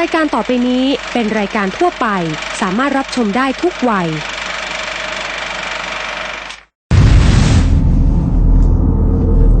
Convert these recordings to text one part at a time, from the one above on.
รายการต่อไปนี้เป็นรายการทั่วไป สามารถรับชมได้ทุกวัย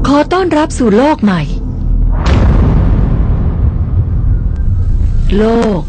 ขอต้อนรับสู่โลกใหม่ โลก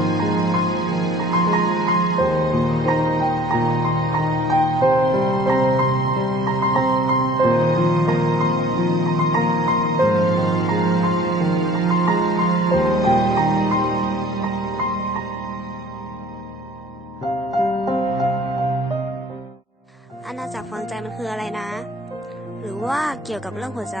ยวกับเรื่องหัวใจ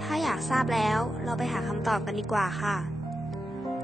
ถ้าอยากทราบแล้วเราไปหาคำตอบกันดีกว่าค่ะ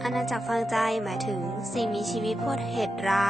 อาณาจักรฟังใจหมายถึงสิ่งมีชีวิตพวกเห็ดรา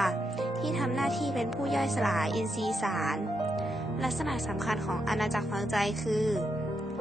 ที่ทำหน้าที่เป็นผู้ย่อยสลายอินทรีย์สาร ลักษณะสำคัญของอาณาจักรฟังใจคือ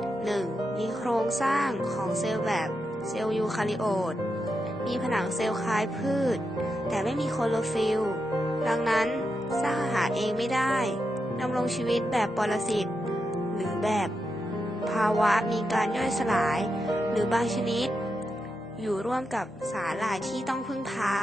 1. มีโครงสร้างของเซลล์แบบเซลล์ยูคาริโอต มีผนังเซลล์คล้ายพืช แต่ไม่มีโคโลฟิลดังนั้นสร้างอาหารเองไม่ได้ดำรงชีวิตแบบปรสิต หรือแบบ ภาวะมีการย่อยสลาย หรือบางชนิด อยู่ร่วมกับสาหร่ายที่ต้องพึ่งพา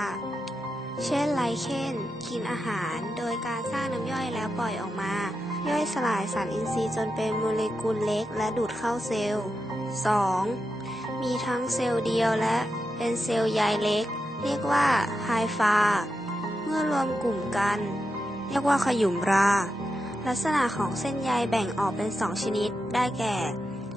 เช่นไลเคนกินอาหารโดยการสร้างน้ำย่อยแล้วปล่อยออกมา ย่อยสลายสารอินทรีย์จนเป็นโมเลกุลเล็กและดูดเข้าเซลล์ 2. มีทั้งเซลล์เดียวและเป็นเซลล์ใยเล็ก เรียกว่าไฮฟา เมื่อรวมกลุ่มกัน เรียกว่าขยุมรา ลักษณะของเส้นใยแบ่งออกเป็นสองชนิด ได้แก่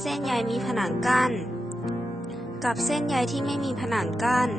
เส้นใยมีผนังกั้น กับเส้นใยที่ไม่มีผนังกั้น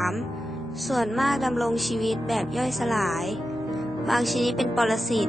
3. ส่วนมากดำรงชีวิตแบบย่อยสลาย บางชนิดเป็นปรสิต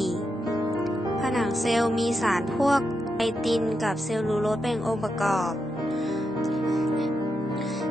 4. ผนังเซลล์มีสารพวกไอตินกับเซลลูโลสเป็นองค์ประกอบ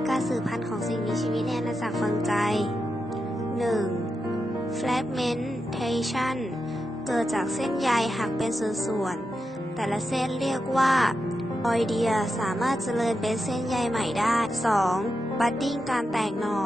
การสืบพันธุ์ของสิ่งมีชีวิตในอาณาจักรฟังใจ 1. f r a g m e n t เกิดจากเส้นใยหักเป็นส่วนๆ แต่ละเส้นเรียกว่าออยเดียสามารถเจริญเป็นเส้นใยใหม่ได้ 2. budding การแตกหน่อ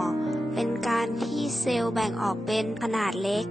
เป็นการที่เซลล์แบ่งออกเป็นขนาดเล็ก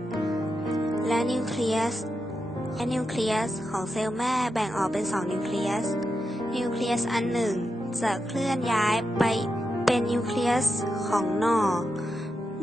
และนิวเคลียสและนิวเคลียสของเซลล์แม่แบ่งออกเป็น 2 นิวเคลียส นิวเคลียสอันหนึ่งจะเคลื่อนย้ายไปเป็นนิวเคลียสของหน่อ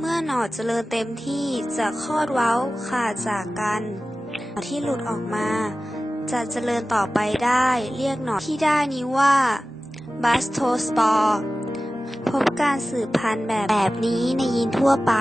มื่อหน่อเจริญเต็มที่จะคลอดเว้าขาดจากกันหนอที่หลุดออกมา จะเจริญต่อไปได้ เรียกหน่อที่ได้นี้ว่าบัสโทสปอร์พบการสืบพันธุ์แบบแบบนี้ในยีนทั่วไป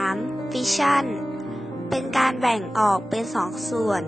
3. ฟิชชั่น เป็นการแบ่งออกเป็นสองส่วน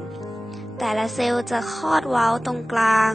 แต่ละเซลล์จะคลอดเว้าตรงกลาง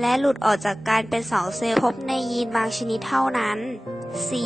และหลุดออกจากการเป็นสองเซลล์พบในยีนบางชนิดเท่านั้น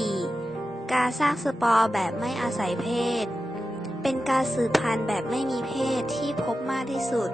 4. การสร้างสปอร์แบบไม่อาศัยเพศ เป็นการสืบพันธุ์แบบไม่มีเพศที่พบมากที่สุด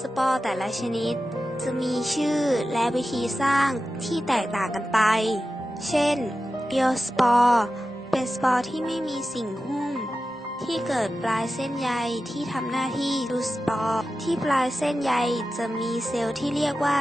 สปอร์แต่ละชนิด จะมีชื่อและวิธีสร้างที่แตกต่างกันไป เช่นเปียวสปอร์เป็นสปอร์ที่ไม่มีสิ่งหุ้ม ที่เกิดปลายเส้นใยที่ทำหน้าที่ดูสปอร์ ที่ปลายเส้นใยจะมีเซลล์ที่เรียกว่า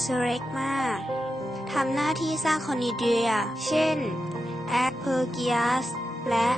เซเรกมาทำหน้าที่สร้างคอนิเดีย เช่นแอปเพอร์กิอัสและ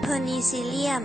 เพอร์นิซิเลียม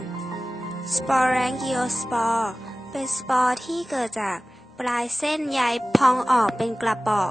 สปอร์แรงกิโอสปอร์ เป็นสปอร์ที่เกิดจากปลายเส้นใยพองออกเป็นกระป๋อ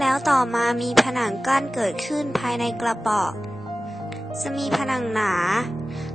แล้วต่อมามีผนังกั้นเกิดขึ้นภายในกระป๋อจะมีผนังหนา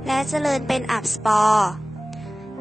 และเจริญเป็นอับสปอร์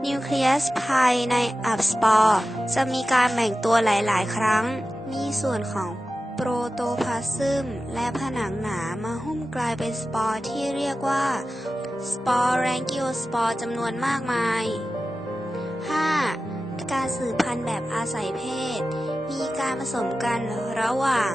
นิวเคลียสภายในอับสปอร์จะมีการแบ่งตัวหลาย ๆ ครั้ง มีส่วนของโปรโตพลาซึมและผนังหนามาหุ้มกลายเป็นสปอร์ที่เรียกว่า สปอร์แรงกิโอสปอร์จำนวนมากมาย 5. การสืบพันธุ์แบบอาศัยเพศ มีการผสมกันระหว่าง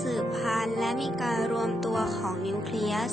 สืบพันธุ์และมีการรวมตัวของนิวเคลียส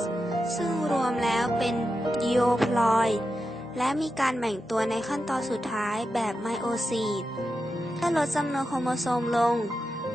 ซึ่งรวมแล้วเป็นดิโอพลอยด์และมีการแบ่งตัวในขั้นตอนสุดท้ายแบบไมโอซีดถ้าลดจำนวนโครโมโซมลง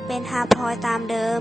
เป็นฮาพลอยตามเดิม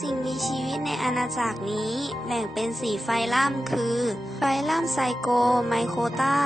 สิ่งมีชีวิตในอาณาจักรนี้แบ่งเป็นสีไฟลัมคือ ไฟลัมไซโกไมโคตา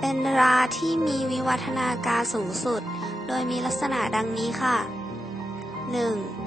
เป็นราที่มีวิวัฒนาการสูงสุด โดยมีลักษณะดังนี้ค่ะ 1.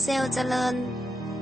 เซลล์เจริญ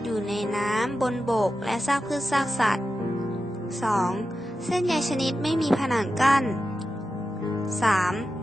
อยู่ในน้ำบนบกและซากพืชซากสัตว์ 2. เส้นใยชนิดไม่มีผนังกั้น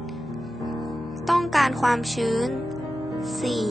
3. ต้องการความชื้น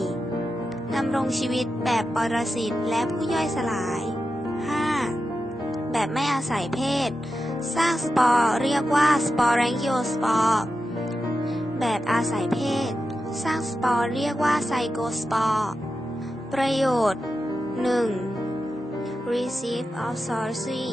4. ดำรงชีวิตแบบปรสิตและผู้ย่อยสลาย 5. แบบไม่อาศัยเพศสร้างสปอร์เรียกว่าสปอร์แรงกิโอสปอร์แบบอาศัยเพศสร้างสปอร์เรียกว่าไซโกสปอร์ ประโยชน์ 1. receive of sorcery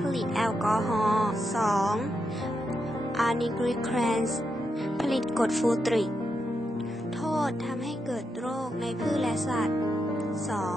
ผลิตแอลกอฮอล์ 2. a n i g r i c r a n s ผลิตกรดฟูตริก โทษทำให้เกิดโรคในพืชและสัตว์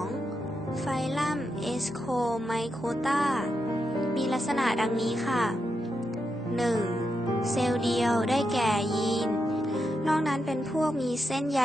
2. ไฟลัมเอสโคไมโคตามีลักษณะดังนี้ค่ะ 1. เซลล์เดียวได้แก่ยีน นอกนั้นเป็นพวกมีเส้นใย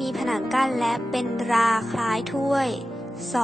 มีผนังกั้นและเป็นราคล้ายถ้วย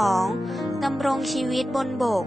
2. ดำรงชีวิตบนบก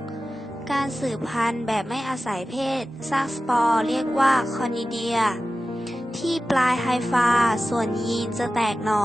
การสืบพันธุ์แบบไม่อาศัยเพศ ซากสปอร์เรียกว่าคอนิเดีย ที่ปลายไฮฟา ส่วนยีนจะแตกหน่อ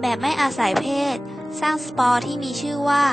แบบไม่อาศัยเพศ สร้างสปอร์ที่มีชื่อว่า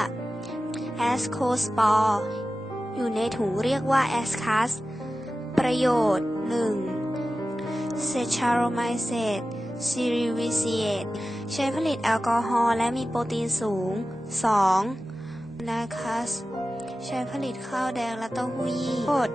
แอสโคสปอร์อยู่ในถุงเรียกว่าแอสคัส ประโยชน์ 1. เซชารไมเซต ซิริวิเซียตใช้ผลิตแอลกอฮอล์และมีโปรตีนสูง 2. นาคัส ใช้ผลิตข้าวแดงและเต้าหู้ยี้โทษ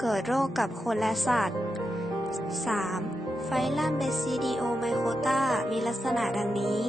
เกิดโรคกับคนและสัตว์ 3. ไฟลัมเบซิดิโอไมโคตามีลักษณะดังนี้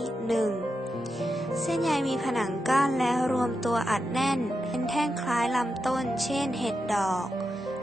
1. เส้นใยมีผนังก้านและรวมตัวอัดแน่น เป็นแท่งคล้ายลำต้น เช่นเห็ดดอก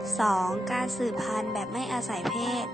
2. การสืบพันธุ์แบบไม่อาศัยเพศ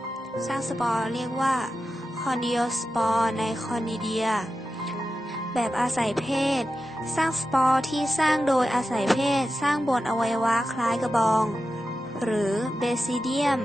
สร้างสปอร์เรียกว่า อนดิโอสปอร์ในคอนิเดีย แบบอาศัยเพศ สร้างสปอร์ที่สร้างโดยอาศัยเพศสร้างบนอวัยวะคล้ายกระบอง หรือเบซิเดียม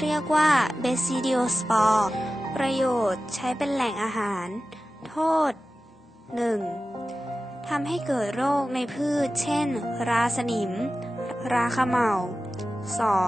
เรียกว่าเบซิดิโอสปอร์ประโยชน์ใช้เป็นแหล่งอาหาร โทษ 1. ทำให้เกิดโรคในพืช เช่น ราสนิม ราขะเหมา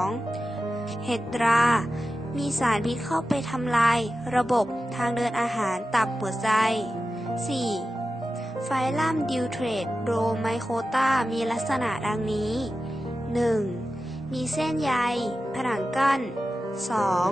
2. เห็ดรา มีสารพิษเข้าไปทำลาย ระบบทางเดินอาหารตับหัวใจ 4. ไฟลัมดิวเทรดโดไมโคตามีลักษณะดังนี้ 1. มีเส้นใย ผนังกั้น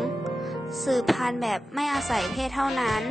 2. สืบพันธุ์แบบไม่อาศัยเพศเท่านั้น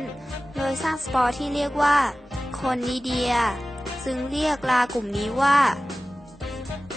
โดยสร้างสปอร์ที่เรียกว่า คนนิเดีย ซึ่งเรียกลากลุ่มนี้ว่า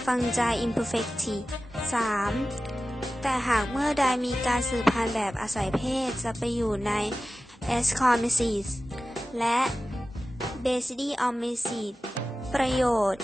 ฟังจ imperfecti 3. แต่หากเมื่อใดมีการสืบพันธุ์แบบอาศัยเพศจะไปอยู่ใน e s c o m y c e s และ Basidiomyces ประโยชน์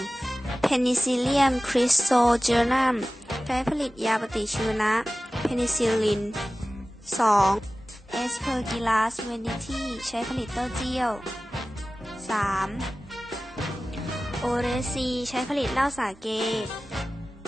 1. Penicillium Chrysogenum ใช้ผลิตยาปฏิชีวนะเพนิซิลลิน 2. Aspergillus veneti ใช้ผลิตเต้าเจี้ยว 3. โอเรซีใช้ผลิตเหล้าสาเก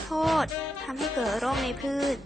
โทษ ทำให้เกิดโรคในพืช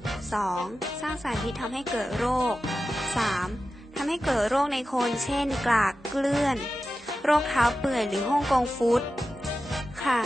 2. สร้างสารพิษทำให้เกิดโรค 3. ทำให้เกิดโรคในคน เช่น กลากเกลื่อน โรคเท้าเปื่อยหรือฮ่องกงฟุต ค่ะ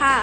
ค่ะ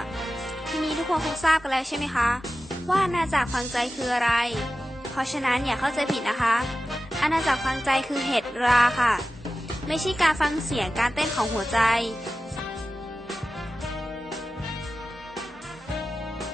ทีนี้ทุกคนคงทราบกันแล้วใช่ไหมคะ ว่าอาณาจักรฟังใจคืออะไร เพราะฉะนั้นอย่าเข้าใจผิดนะคะ อาณาจักรฟังใจคือเห็ดราค่ะ ไม่ใช่การฟังเสียงการเต้นของหัวใจ